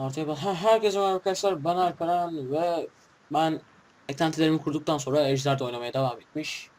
Artıya. Ha, herkese merhaba arkadaşlar. Ben Alperen ve ben eklentilerimi kurduktan sonra Ejder de oynamaya devam etmiş.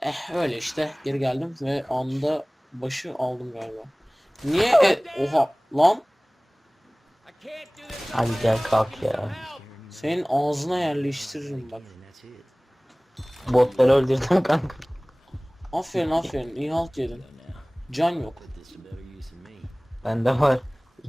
Eh öyle işte. Geri geldim ve anda başı aldım galiba. Niye? E, oha lan Hadi gel kalk ya. senin ağzına yerleştiririm bak. Botları öldürdüm kanka. Aferin aferin iyi halt yedin. Can yok. Bende var.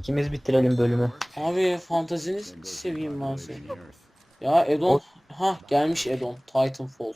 İkimiz bitirelim bölümü. Abi fantazini seveyim ben seni. Ya Edon. Ha gelmiş Edon. Titanfall.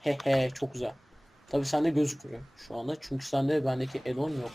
He he çok güzel. Tabi sende gözükmüyor şu anda çünkü sende bendeki Edon yok.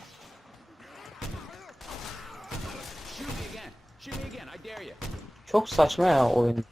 Çok saçma ya oyun.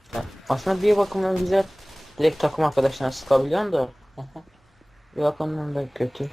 Aslında bir bakımdan güzel. Direkt takım arkadaşlarına sıkabiliyorsun da Aha. bir bakımdan da kötü.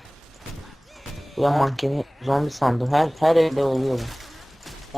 Ulan mankeni zombi sandım. Her her evde oluyor bu.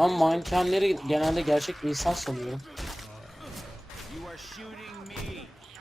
Ben mankenleri genelde gerçek insan sanıyorum.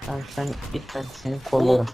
Tamam sen git ben seni kollarım.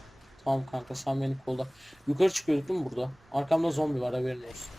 Tamam kanka sen beni kolla. Yukarı çıkıyorduk değil mi burada? Arkamda zombi var haberin olsun.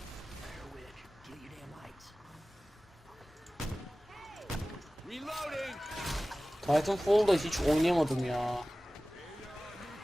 Titanfall'da hiç oynayamadım ya.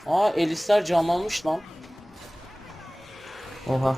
Aa Elisler canlanmış lan. Oha.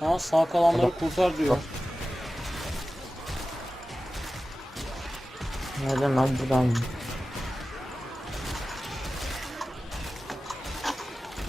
Ha sağ kalanları kurtar diyor. Nereden lan buradan mı?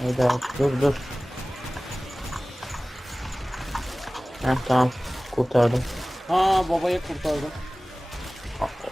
Hayda dur dur. Heh tamam kurtardım. Ha babayı kurtardım.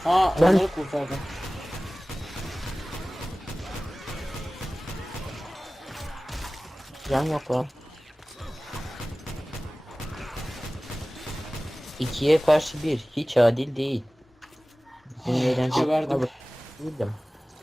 Ha Ben- onları kurtardım. Can yok lan. İkiye karşı bir hiç adil değil. Eğlence Geberdim. Değildim.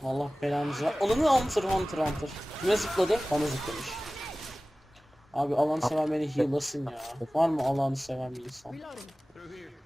Allah belanızı ver. Mu Hunter Hunter Hunter? Kime zıpladı? Bana zıplamış. Abi alanı seven beni heal'lasın ya. Var mı alanı seven bir insan?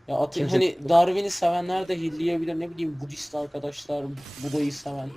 Ya atayım Kimse- hani Darwin'i sevenler de heal'leyebilir ne bileyim Budist arkadaşlar, Buda'yı sevenler.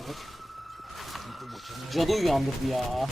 Cadı uyandırdı ya.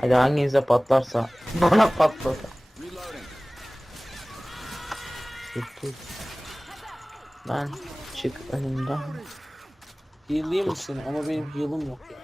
Hadi hanginize patlarsa bana patlasa. Çık. Lan çık önümden. Heal'leyeyim mi seni ama benim heal'ım yok ya.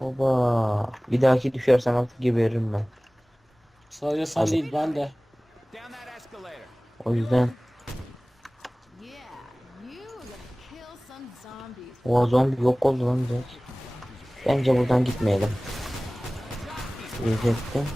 Oba. Bir dahaki düşersem artık geberirim ben. Sadece sen Hadi. değil ben de. O yüzden o zombi yok oldu lan direkt. Bence buradan gitmeyelim. Diyecektim.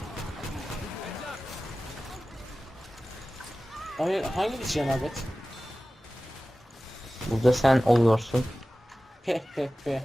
Abi hangi cenabet? Burada sen oluyorsun. Peh peh peh.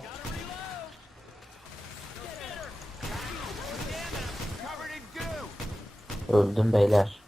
Öldüm beyler.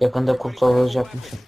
Yakında kurtarılacakmışım.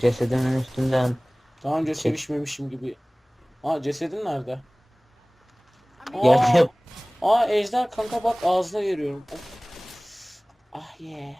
Cesedimin üstünden Daha önce sevişmemişim gibi. Aa cesedin nerede? yerde yap- Aa ejder kanka bak ağzına veriyorum. Ah ye.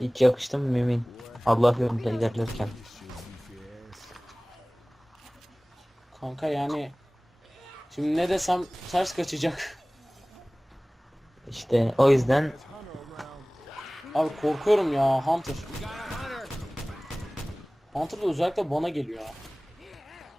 hiç yakıştı mı mümin? Allah yolunda ilerlerken. Kanka yani şimdi ne desem ters kaçacak. İşte o yüzden Abi korkuyorum ya Hunter. Hunter da özellikle bana geliyor.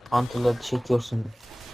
Hunter'la çekiyorsun.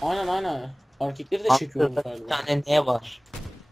Aynen aynen. Erkekleri de çekiyorum Hunter'da bir galiba. tane ne var?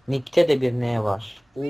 Nick'te de bir ne var? Oo.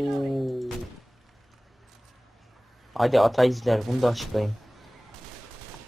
Hadi ata izler bunu da açıklayın.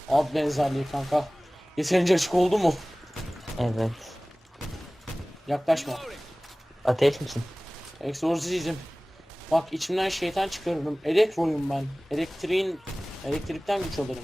Ad benzerliği kanka. Yeterince açık oldu mu? Evet. Yaklaşma. Ateş misin? Exorcizm. Bak içimden şeytan çıkarırım. Elektroyum ben. Elektriğin elektrikten güç alırım.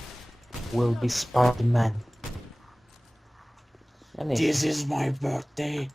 Will be Spider-Man. Yani This is my birthday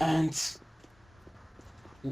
and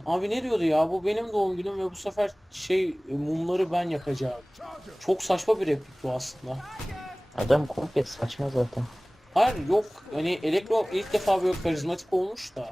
Abi ne diyordu ya bu benim doğum günüm ve bu sefer şey mumları ben yakacağım. Çok saçma bir replik bu aslında. adam komple saçma zaten. Hayır yok hani Elektro ilk defa böyle karizmatik olmuş da.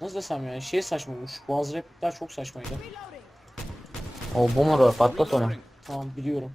Nasıl desem yani şey saçmaymış. Bazı replikler çok saçmaydı. O boomer'ı patlat onu. Tamam biliyorum.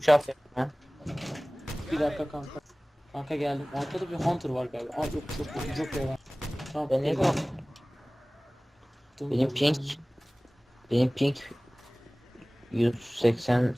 Şaf ben. Bir dakika kanka. Kanka geldim. Arkada bir hunter var galiba. Aa yok yok yok yok yok. Tamam. Ben ne Benim pink benim pink 180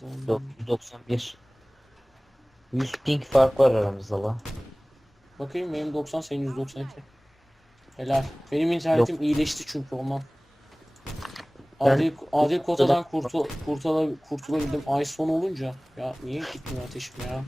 91 100 pink fark var aramızda la. Bakayım benim 90 senin 192. Helal. Benim internetim iyileşti çünkü ondan. Adil, adil kotadan kurtul, kurtula, kurtulabildim ay son olunca. Ya niye gitmiyor ateşim ya?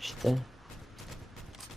İşte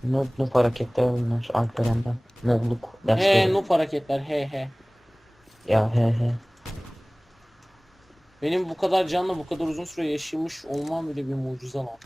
Noob noob hareketler bunlar Alperen'den. Noobluk He dersleri. noob hareketler he he. Ya he he. Benim bu kadar canla bu kadar uzun süre yaşamış olmam bile bir mucize lan.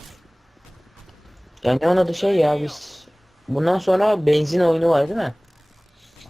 Yani ona da şey ya biz bundan sonra benzin oyunu var değil mi?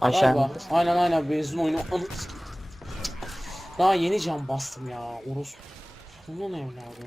Aşağı Aynen aynen benzin oyunu. Daha yeni can bastım ya. Orospu. Bunun evladı.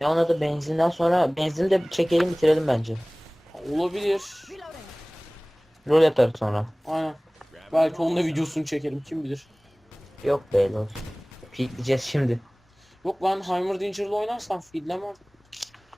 Ya ona da benzinden sonra benzin de çekelim bitirelim bence. Olabilir. Rol yaparız sonra. Aynen. Belki onun da videosunu çekerim kim bilir. Yok be lol. Peekleyeceğiz şimdi. Yok ben Heimer Danger'la oynarsam feedlemem.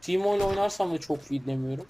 Teemo ile oynarsam da çok feedlemiyorum.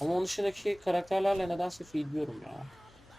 Ama onun dışındaki karakterlerle nedense feedliyorum ya.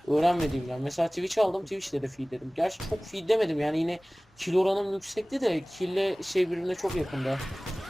Öğrenmediğim yani. Mesela Twitch aldım Twitch'te de feedledim. Gerçi çok feedlemedim yani yine kill oranım yüksekti de kill'le şey birbirine çok yakında.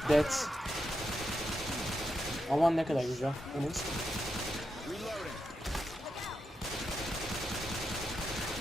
Dead. Aman ne kadar güzel. Onun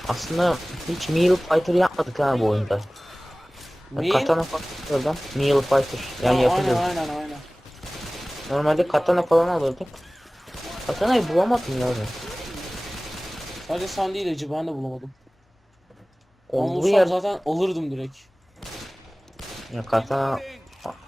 Aslında hiç Meal Fighter yapmadık ha bu oyunda. Neyi? Katana Fighter'dan Meal Fighter. Yani Ha, yapılıyor. aynen aynen aynen. Normalde katana falan alırdık. Katanayı bulamadım ya ben. Sadece sen değil Ece ben de bulamadım. Ama yer zaten alırdım direkt. ya katana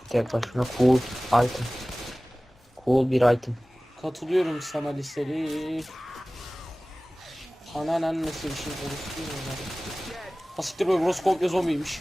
tek başına cool item. Cool bir item. Katılıyorum sana listeli. Anneannen nasıl bir şey ya. Asiktir be burası komple zombiymiş.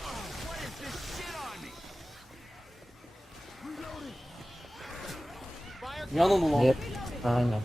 Yanın ulan. Yep. Aynen.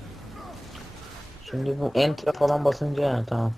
Şimdi bu enter falan basınca yani tamam.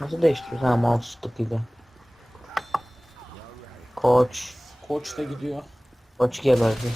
Nasıl değiştiriyoruz ha mouse ile. Koç. Koç da gidiyor. Koç geberdi.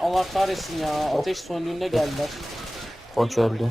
Allah kahretsin ya. Ateş söndüğünde geldiler. Koç öldü.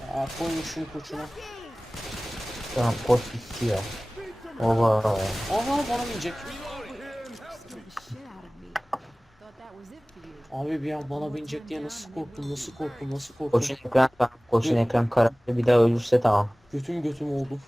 Ya koymuşum koçunu. Tamam koç gitti ya. Oba. Aha bana Abi bir an bana binecek diye nasıl korktum nasıl korktum nasıl korktum. Koçun ekran tamam. Koçun ekran kararı bir daha ölürse tamam. Götüm götüm oldu.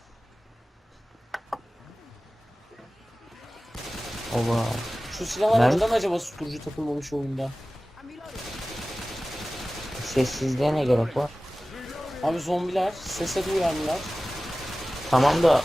Oba. Şu silahlar Ben- neden acaba susturucu takılmamış oyunda? Sessizliğe ne gerek var? Abi zombiler sese duyarlılar. Tamam da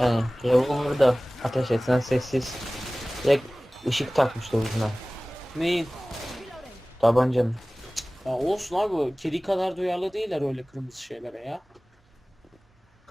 yani revolver'da ateş etsen sessiz. Direkt ışık takmıştı ucuna. Neyin? Tabancanın. Ya olsun abi kedi kadar duyarlı değiller öyle kırmızı şeylere ya.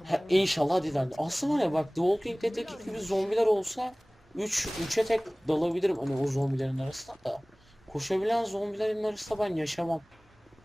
Ha, inşallah dilendi. Aslında var ya bak The Walking Dead'deki gibi zombiler olsa 3 3'e tek dalabilirim hani o zombilerin arasında da. Koşabilen zombilerin arasında ben yaşamam.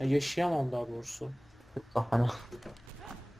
Ya yaşayamam daha doğrusu. Kafana.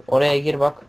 Oraya gir bak.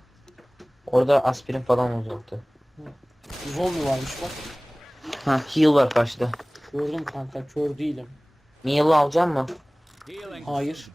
Orada aspirin falan olacaktı. Zombi varmış bak. Ha heal var karşıda. Gördüm kanka kör değilim. Meal'ı alacak mı? Hayır.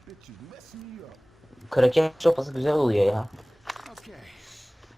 Kraken sopası güzel oluyor ya.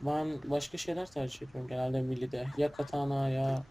Ben başka şeyler tercih ediyorum genelde millide. Ya katana ya...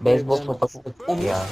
Beyzbol spreyden- sopası Onu- ya.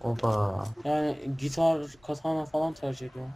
Oba. Yani gitar, katana falan tercih ediyorum.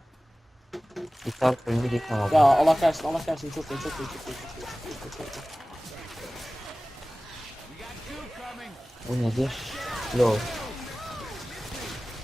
Gitar gitmem abi. Ya Allah kahretsin, Allah kahretsin çok iyi, çok iyi, çok iyi, çok iyi, çok iyi, çok iyi, çok iyi. Bu nedir? Low.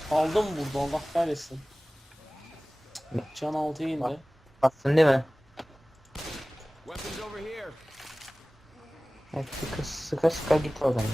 Kaldım burada Allah kahretsin. Can altıya indi. Baksın değil mi? Evet, sıkı sıkı sıkı git oradan ya.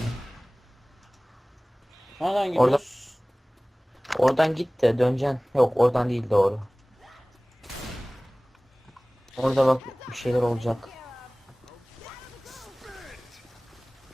Nereden gidiyoruz? Oradan git de döneceksin. Yok oradan değil doğru. Orada bak bir şeyler olacak.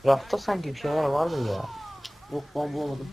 Rafta sanki bir şeyler vardı ya. Yok ben bulamadım.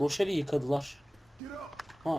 Roşer'i yıkadılar. Ha,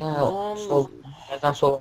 Ya, sol, ileriden sola,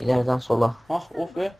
ileriden sola. ah oh be.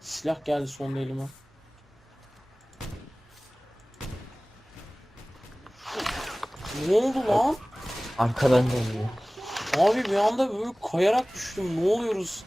Silah geldi sonunda elime. Ne oldu lan? Arkadan geliyor. Abi bir anda böyle kayarak düştüm. Ne oluyoruz?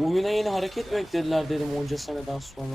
Oyuna yeni hareket mi eklediler dedim onca seneden sonra.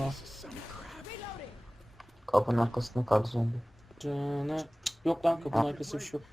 Kapının arkasında kaldı zombi. Canı. Yok lan kapının Ha. arkası bir şey yok.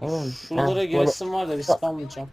Emin Şuralara böyle giresim var da risk almayacağım.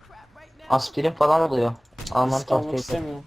aspirin falan oluyor. Almanı Risk almak tavsiye ederim. istemiyorum.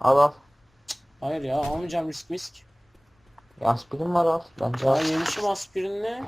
Al al. Hayır ya almayacağım risk misk. Ya aspirin var al. Bence Ya yemişim aspirinle.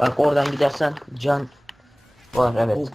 Bak oradan gidersen can var evet.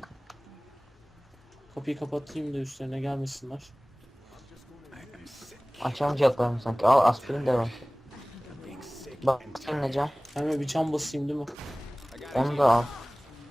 Kapıyı kapatayım da üstlerine gelmesinler. Açamayacaklar mı sanki? Al aspirin de var. Bak sen ne can? Hemen bir cam basayım değil mi? Onu da al.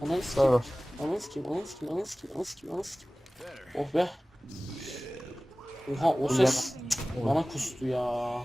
Ananı sikeyim. Doğru. Ananı sikeyim, ananı sikeyim, ananı sikeyim, ananı sikeyim, ananı. Oh be. Oha o ses bana kustu ya.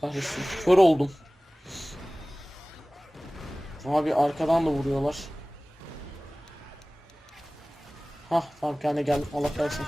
Kahretsin. Kör oldum. Abi arkadan da vuruyorlar. Hah tamam kendine geldim Allah kahretsin.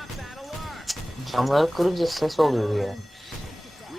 Camları kırınca ses oluyor ya.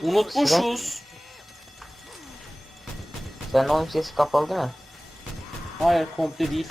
Unutmuşuz. Sen onun sesi kapalı değil mi? Hayır komple değil.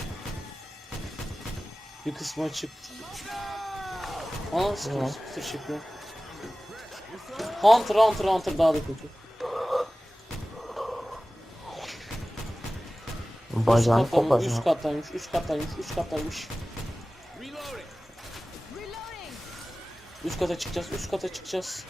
Bir kısmı açık. Aa sıkıntı sıkıntı çıkıyor. Hunter Hunter Hunter daha da kötü. Üst Bacağını kattaymış, kopardı. üst kattaymış, üst kattaymış, üst kattaymış. Üst kata çıkacağız, üst kata çıkacağız.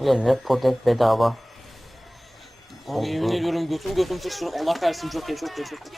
Ileride podet bedava. Abi Oldu. yemin ediyorum götüm götüm tırsıyorum. Allah kahretsin çok iyi, çok iyi, çok iyi.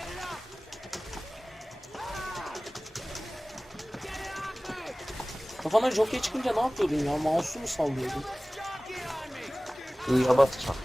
Kafana jockey çıkınca ne yapıyordun ya? Mouse'u mu sallıyordun? Duyuya basacağım.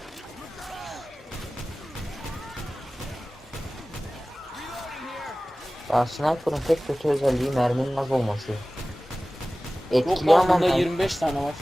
Ya sniper'ın tek kötü özelliği merminin az olması. Yok Etkili lan ama bunda mermi- 25 tane var.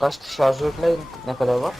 kaç şarjörler ne kadar var?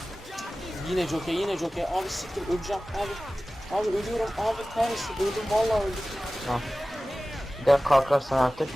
Yine jockey, yine jockey. Abi siktir öleceğim abi. Abi ölüyorum abi kahretsin öldüm vallahi öldüm. Bir daha kalkarsan artık.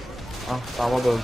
Ah tamam o da öldü.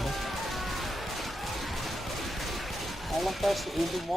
Allah kahretsin öldüm vallahi.